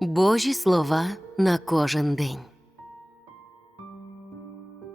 Божі слова на кожен день.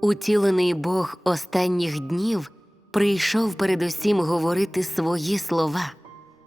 Утілений Бог останніх днів прийшов передусім говорити свої слова,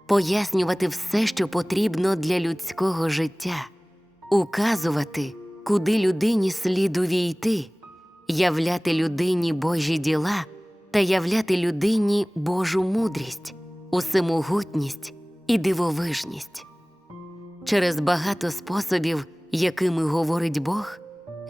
пояснювати все, що потрібно для людського життя, указувати, куди людині слід увійти, являти людині Божі діла та являти людині Божу мудрість, усемогутність і дивовижність. Через багато способів, якими говорить Бог,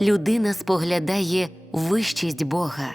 людина споглядає вищість Бога,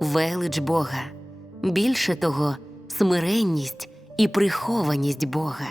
велич Бога, більше того, смиренність і прихованість Бога.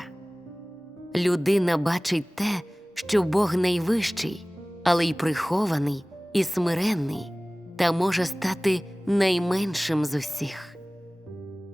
Людина бачить те, що Бог найвищий, але й прихований і смиренний, та може стати найменшим з усіх.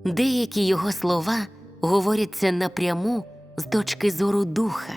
Деякі його слова говоряться напряму з точки зору духа,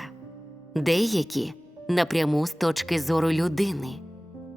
деякі напряму з точки зору людини,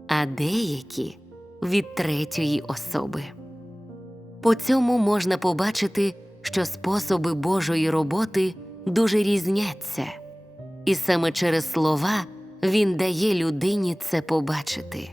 а деякі від третьої особи. По цьому можна побачити, що способи Божої роботи дуже різняться, і саме через слова він дає людині це побачити.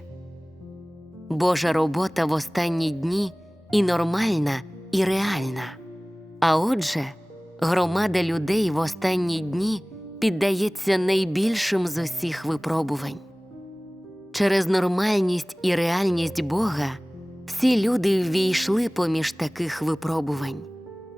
Божа робота в останні дні і нормальна, і реальна. А отже, громада людей в останні дні піддається найбільшим з усіх випробувань. Через нормальність і реальність Бога всі люди ввійшли поміж таких випробувань.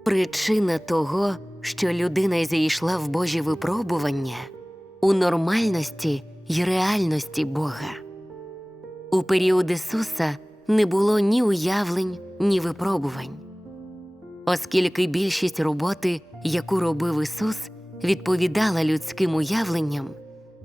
Причина того, що людина зійшла в Божі випробування у нормальності й реальності Бога. У період Ісуса не було ні уявлень, ні випробувань. Оскільки більшість роботи, яку робив Ісус, відповідала людським уявленням,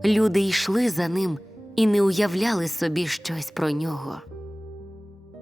люди йшли за ним і не уявляли собі щось про нього.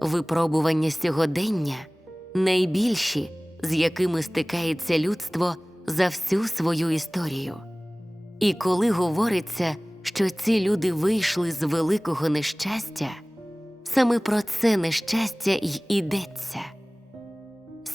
Випробування сьогодення найбільші, з якими стикається людство за всю свою історію. І коли говориться, що ці люди вийшли з великого нещастя, саме про це нещастя й ідеться.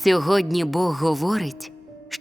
Сьогодні Бог говорить,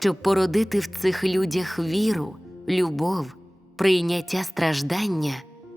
щоб породити в цих людях віру, любов, прийняття страждання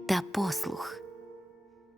та послух.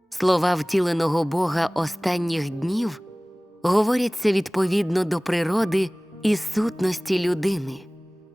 Слова втіленого Бога останніх днів говоряться відповідно до природи і сутності людини,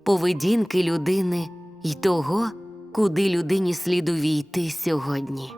поведінки людини і того, куди людині слід увійти сьогодні.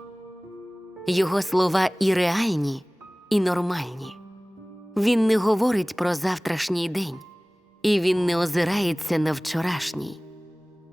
Його слова і реальні, і нормальні. Він не говорить про завтрашній день, і він не озирається на вчорашній.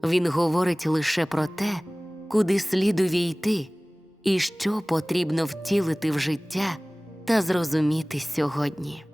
Він говорить лише про те, куди слід увійти і що потрібно втілити в життя та зрозуміти сьогодні.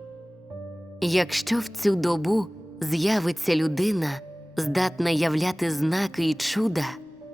Якщо в цю добу з'явиться людина, здатна являти знаки і чуда,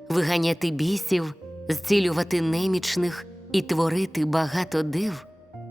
виганяти бісів, зцілювати немічних і творити багато див,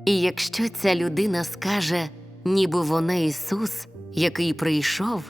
і якщо ця людина скаже, ніби вона Ісус, який прийшов,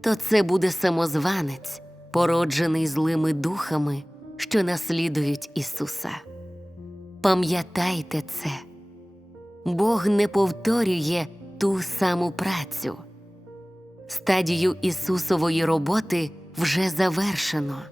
то це буде самозванець, породжений злими духами, що наслідують Ісуса. Пам'ятайте це, Бог не повторює ту саму працю. Стадію Ісусової роботи вже завершено,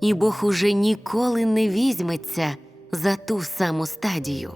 і Бог уже ніколи не візьметься за ту саму стадію.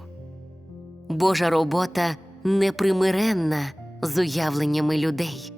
Божа робота непримиренна з уявленнями людей,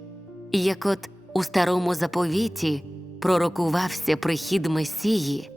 як от у старому заповіті пророкувався прихід Месії,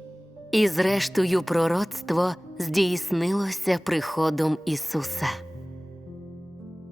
і, зрештою, пророцтво здійснилося приходом Ісуса.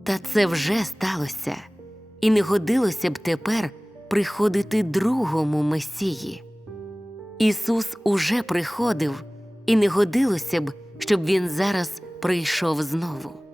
Та це вже сталося, і не годилося б тепер приходити другому Месії. Ісус уже приходив, і не годилося б, щоб Він зараз прийшов знову.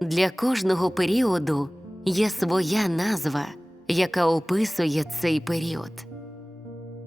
Для кожного періоду є своя назва, яка описує цей період.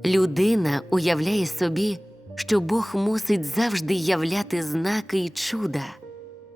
Людина уявляє собі, що Бог мусить завжди являти знаки й чуда,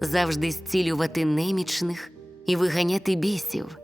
завжди зцілювати немічних і виганяти бісів,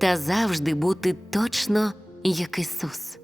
та завжди бути точно як Ісус.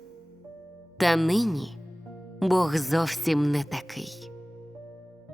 Та нині Бог зовсім не такий.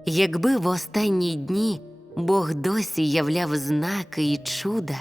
Якби в останні дні Бог досі являв знаки і чуда,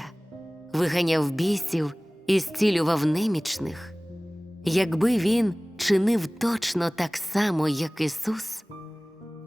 виганяв бісів і зцілював немічних, якби він вчинив точно так само, як Ісус,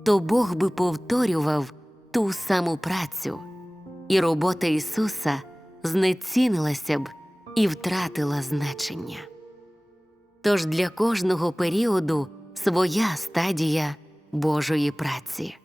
то Бог би повторював ту саму працю, і робота Ісуса знецінилася б і втратила значення. Тож для кожного періоду своя стадія Божої праці.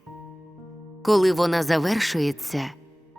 Коли вона завершується,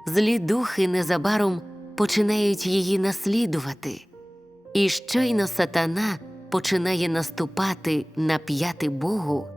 злі духи незабаром починають її наслідувати, і щойно сатана починає наступати на п'яти Богу,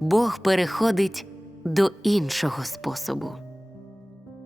Бог переходить до іншого способу.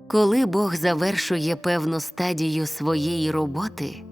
Коли Бог завершує певну стадію своєї роботи,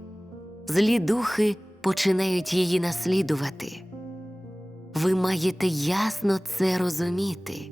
злі духи починають її наслідувати. Ви маєте ясно це розуміти.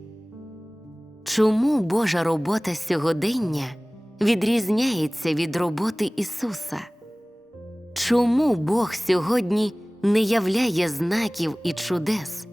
Чому Божа робота сьогодення відрізняється від роботи Ісуса? Чому Бог сьогодні не являє знаків і чудес,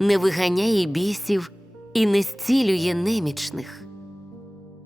не виганяє бісів і не зцілює немічних?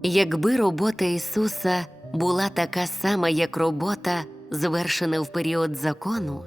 Якби робота Ісуса була така сама, як робота, звершена в період закону,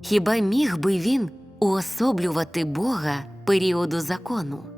хіба міг би він уособлювати Бога періоду закону?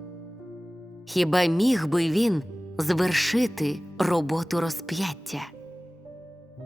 Хіба міг би він звершити роботу розп'яття?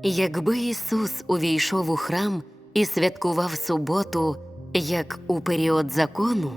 Якби Ісус увійшов у храм і святкував суботу, як у період закону,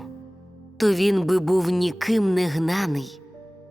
то він би був ніким не гнаний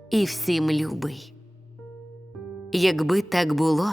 і всім любий. Якби так було,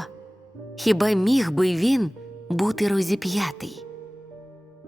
хіба міг би він бути розіп'ятий?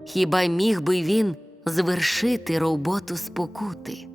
Хіба міг би він звершити роботу спокути?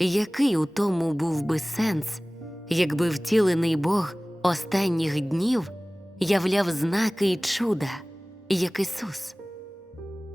Який у тому був би сенс, якби втілений Бог останніх днів являв знаки й чуда, як Ісус?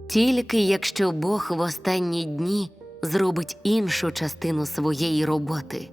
Тільки якщо Бог в останні дні зробить іншу частину своєї роботи,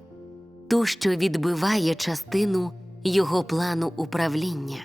ту, що відбиває частину Його плану управління,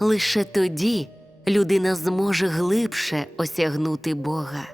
лише тоді людина зможе глибше осягнути Бога,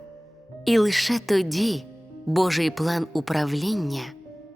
і лише тоді Божий план управління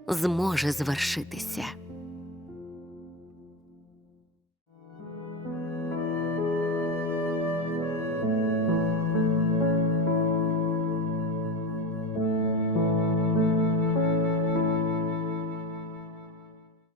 зможе звершитися.